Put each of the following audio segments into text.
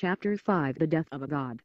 Chapter 5 The Death of a God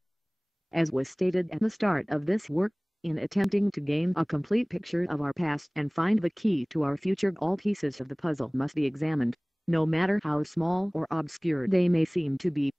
As was stated at the start of this work, in attempting to gain a complete picture of our past and find the key to our future all pieces of the puzzle must be examined, no matter how small or obscure they may seem to be.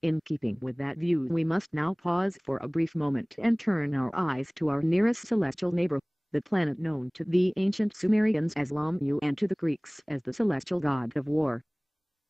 In keeping with that view we must now pause for a brief moment and turn our eyes to our nearest celestial neighbor, the planet known to the ancient Sumerians as Lahmu and to the Greeks as the celestial god of war.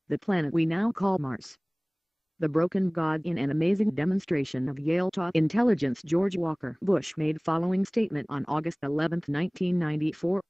The planet we now call Mars. The broken god in an amazing demonstration of Yale taught intelligence George Walker Bush made following statement on August 11, 1994.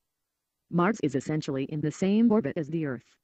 Mars is essentially in the same orbit as the Earth.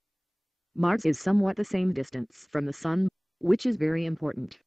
Mars is somewhat the same distance from the Sun, which is very important.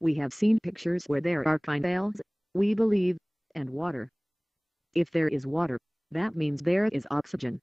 We have seen pictures where there are kinetales, we believe, and water. If there is water, that means there is oxygen.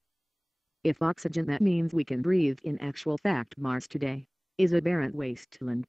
If oxygen that means we can breathe in actual fact Mars today, is a barren wasteland.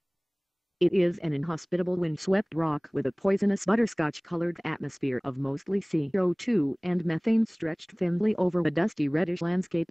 It is an inhospitable wind-swept rock with a poisonous butterscotch-colored atmosphere of mostly CO2 and methane stretched thinly over a dusty reddish landscape.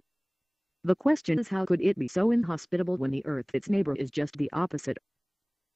The question is how could it be so inhospitable when the Earth its neighbor is just the opposite?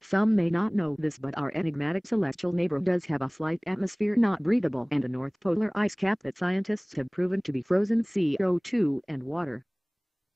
Some may not know this but our enigmatic celestial neighbor does have a slight atmosphere not breathable and a north polar ice cap that scientists have proven to be frozen CO2 and water.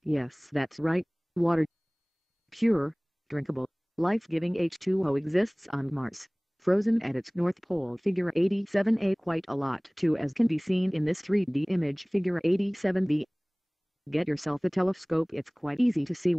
Yes that's right, water. Pure, drinkable, life-giving H2O exists on Mars, frozen at its north pole figure 87A quite a lot too as can be seen in this 3D image figure 87B. Get yourself a telescope it's quite easy to see.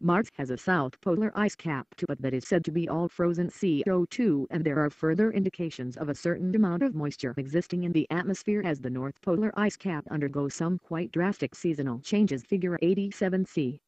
Mars has a south polar ice cap to it that is said to be all frozen CO2 and there are further indications of a certain amount of moisture existing in the atmosphere as the north polar ice cap undergoes some quite drastic seasonal changes figure 87c.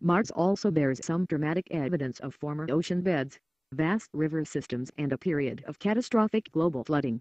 Mars also bears some dramatic evidence of former ocean beds, vast river systems and a period of catastrophic global flooding.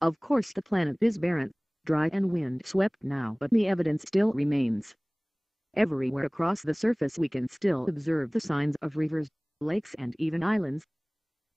Of course the planet is barren, dry and wind-swept now but the evidence still remains. Everywhere across the surface we can still observe the signs of rivers, lakes and even islands.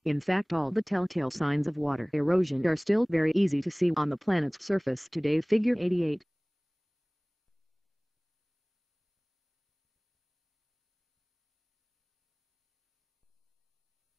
In fact all the telltale signs of water erosion are still very easy to see on the planet's surface today figure 88.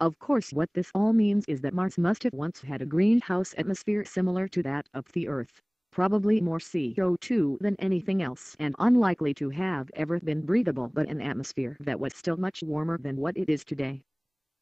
Of course what this all means is that Mars must have once had a greenhouse atmosphere similar to that of the Earth, probably more CO2 than anything else and unlikely to have ever been breathable but an atmosphere that was still much warmer than what it is today.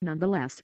Nonetheless,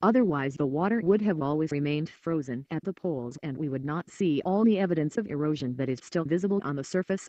Otherwise the water would have always remained frozen at the poles and we would not see all the evidence of erosion that is still visible on the surface.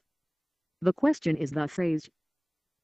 The question is thus raised,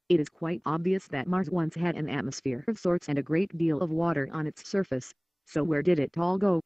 it is quite obvious that Mars once had an atmosphere of sorts and a great deal of water on its surface, so where did it all go?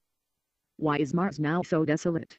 Why is Mars now so desolate?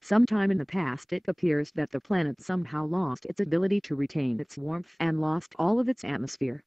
Sometime in the past it appears that the planet somehow lost its ability to retain its warmth and lost all of its atmosphere.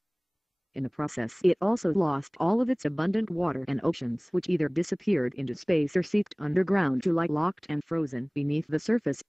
In the process it also lost all of its abundant water and oceans which either disappeared into space or seeped underground to lie locked and frozen beneath the surface.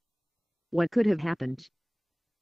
What could have happened?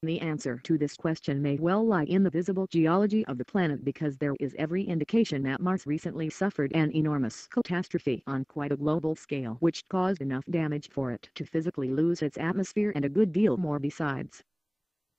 The answer to this question may well lie in the visible geology of the planet because there is every indication that Mars recently suffered an enormous catastrophe on quite a global scale which caused enough damage for it to physically lose its atmosphere and a good deal more besides.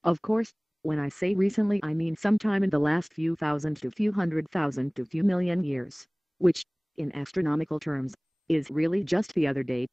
Of course, when I say recently I mean sometime in the last few thousand to few hundred thousand to few million years, which, in astronomical terms, is really just the other day.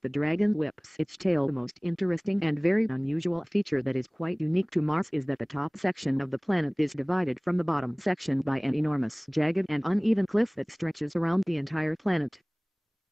The dragon whips its tail. The most interesting and very unusual feature that is quite unique to Mars is that the top section of the planet is divided from the bottom section by an enormous jagged and uneven cliff that stretches around the entire planet.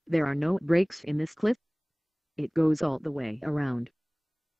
There are no breaks in this cliff. It goes all the way around.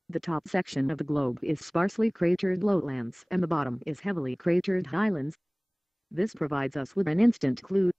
The top section of the globe is sparsely cratered lowlands and the bottom is heavily cratered highlands. This provides us with an instant clue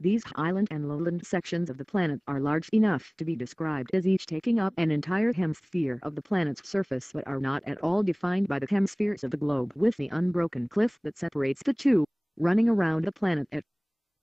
these highland and lowland sections of the planet are large enough to be described as each taking up an entire hemisphere of the planet's surface but are not at all defined by the hemispheres of the globe with the unbroken cliff that separates the two, running around the planet at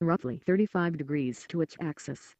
roughly 35 degrees to its axis.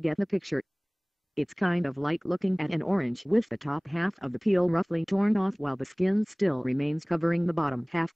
Get the picture? It's kind of like looking at an orange with the top half of the peel roughly torn off while the skin still remains covering the bottom half.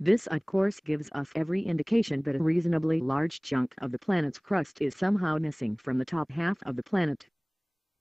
This of course gives us every indication that a reasonably large chunk of the planet's crust is somehow missing from the top half of the planet.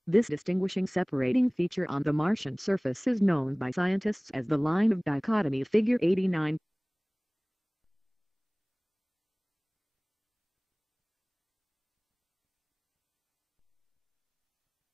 This distinguishing separating feature on the Martian surface is known by scientists as the line of dichotomy figure 89.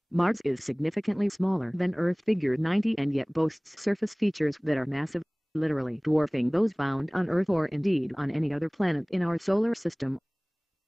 Mars is significantly smaller than Earth figure 90 and yet boasts surface features that are massive, literally dwarfing those found on Earth or indeed on any other planet in our solar system.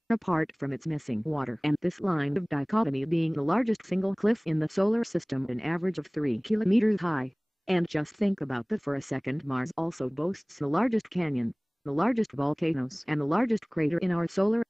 Apart from its missing water and this line of dichotomy being the largest single cliff in the solar system an average of 3 kilometers high, and just think about that for a second Mars also boasts the largest canyon, the largest volcanoes and the largest crater in our solar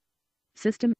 system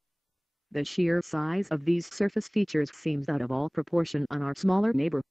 the sheer size of these surface features seems out of all proportion on our smaller neighbor.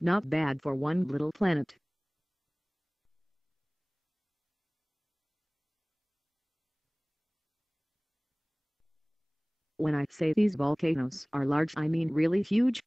Not bad for one little planet. When I say these volcanoes are large I mean really huge.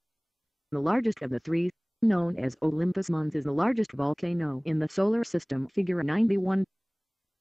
The largest of the three, known as Olympus Mons is the largest volcano in the solar system figure 91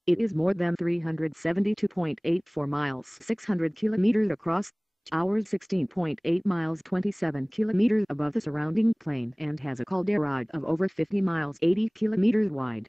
it is more than 372.84 miles 600 kilometers across, hours 16.8 miles 27 kilometers above the surrounding plain and has a caldera of over 50 miles 80 kilometers wide.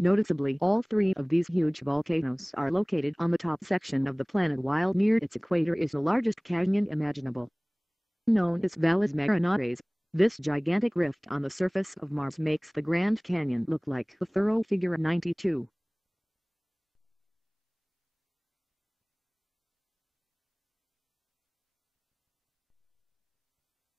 Noticeably all three of these huge volcanoes are located on the top section of the planet while near its equator is the largest canyon imaginable. Known as Valles Marineris, this gigantic rift on the surface of Mars makes the Grand Canyon look like the thorough figure 92.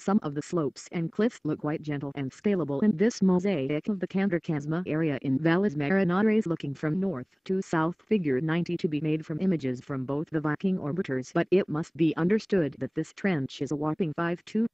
Some of the slopes and cliffs look quite gentle and scalable in this mosaic of the Chasma area in Valles Marineris looking from north to south figure 90 to be made from images from both the Viking orbiters but it must be understood that this trench is a whopping 5 to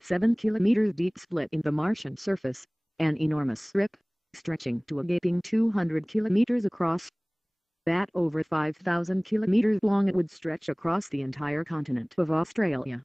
7 kilometers deep split in the Martian surface, an enormous rip, stretching to a gaping 200 kilometers across. That over 5,000 kilometers long it would stretch across the entire continent of Australia.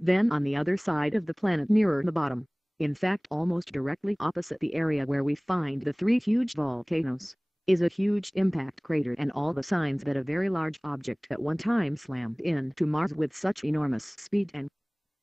Then on the other side of the planet nearer the bottom, in fact almost directly opposite the area where we find the three huge volcanoes, is a huge impact crater and all the signs that a very large object at one time slammed into Mars with such enormous speed and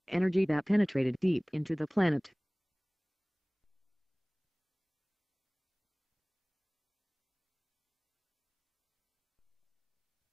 energy that penetrated deep into the planet.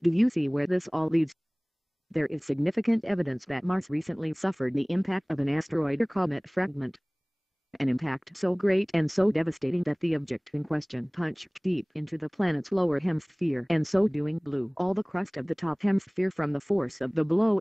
Do you see where this all leads? There is significant evidence that Mars recently suffered the impact of an asteroid or comet fragment. An impact so great and so devastating that the object in question punched deep into the planet's lower hemisphere and so doing blew all the crust of the top hemisphere from the force of the blow.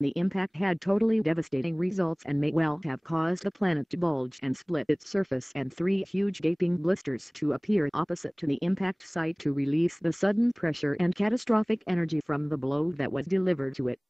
The impact had totally devastating results and may well have caused the planet to bulge and split its surface and three huge gaping blisters to appear opposite to the impact site to release the sudden pressure and catastrophic energy from the blow that was delivered to it.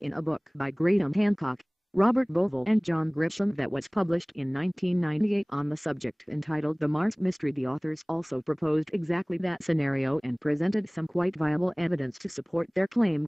In a book by Graham Hancock, Robert Bauval and John Grigsby that was published in 1998 on the subject entitled The Mars Mystery the authors also proposed exactly that scenario and presented some quite viable evidence to support their claim.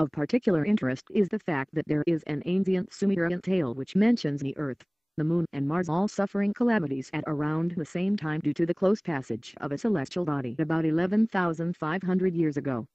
Of particular interest is the fact that there is an ancient Sumerian tale which mentions the Earth, the Moon and Mars all suffering calamities at around the same time due to the close passage of a celestial body about 11,500 years ago.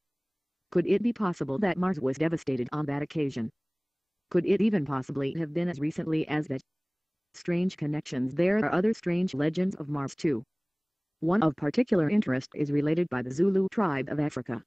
Could it be possible that Mars was devastated on that occasion? Could it even possibly have been as recently as that? Strange connections There are other strange legends of Mars too. One of particular interest is related by the Zulu tribe of Africa.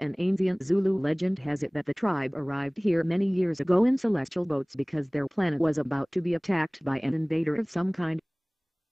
An ancient Zulu legend has it that the tribe arrived here many years ago in celestial boats because their planet was about to be attacked by an invader of some kind.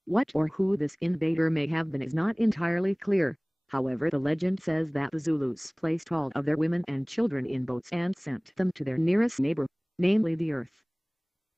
What or who this invader may have been is not entirely clear. However the legend says that the Zulus placed all of their women and children in boats and sent them to their nearest neighbor, namely the earth.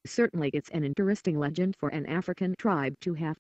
Certainly it's an interesting legend for an African tribe to have.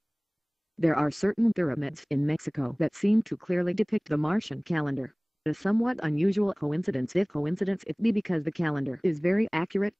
There are certain pyramids in Mexico that seem to clearly depict the Martian calendar a somewhat unusual coincidence if coincidence it be because the calendar is very accurate.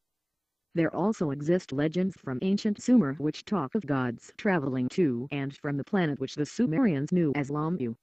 There also exist legends from ancient Sumer which talk of gods traveling to and from the planet which the Sumerians knew as Lahmu.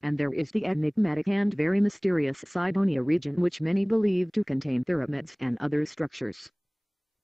And there is the enigmatic and very mysterious Cydonia region which many believe to contain pyramids and other structures.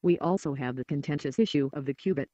We also have the contentious issue of the cubit.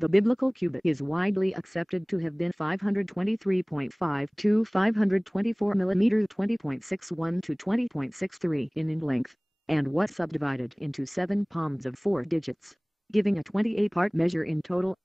The biblical cubit is widely accepted to have been 523.5 to 524 mm 20.61 to 20.63 in length, and was subdivided into seven palms of four digits, giving a 28-part measure in total.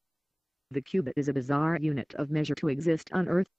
The cubit is a bizarre unit of measure to exist on Earth.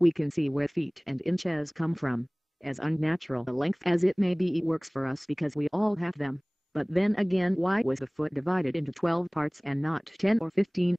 We can see where feet and inches come from, as unnatural a length as it may be it works for us because we all have them. But then again why was the foot divided into 12 parts and not 10 or 15?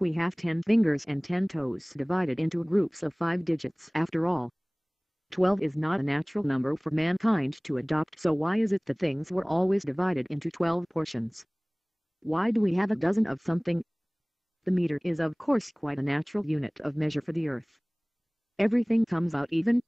We have 10 fingers and 10 toes divided into groups of 5 digits after all. 12 is not a natural number for mankind to adopt so why is it that things were always divided into 12 portions? Why do we have a dozen of something? The meter is of course quite a natural unit of measure for the earth. Everything comes out even.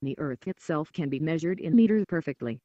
The earth itself can be measured in meters perfectly.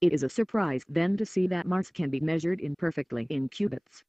It is a surprise then to see that Mars can be measured imperfectly in cubits.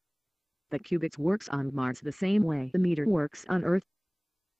The cubits works on Mars the same way the meter works on Earth.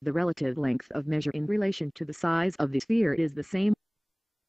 The relative length of measure in relation to the size of the sphere is the same.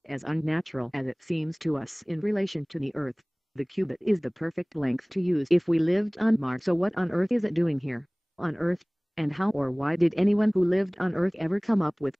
As unnatural as it seems to us in relation to the Earth, the cubit is the perfect length to use if we lived on Mars. So what on Earth is it doing here, on Earth, and how or why did anyone who lived on Earth ever come up with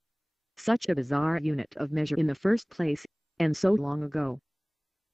such a bizarre unit of measure in the first place, and so long ago?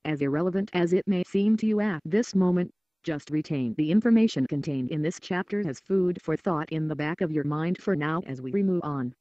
As irrelevant as it may seem to you at this moment, just retain the information contained in this chapter as food for thought in the back of your mind for now as we move on.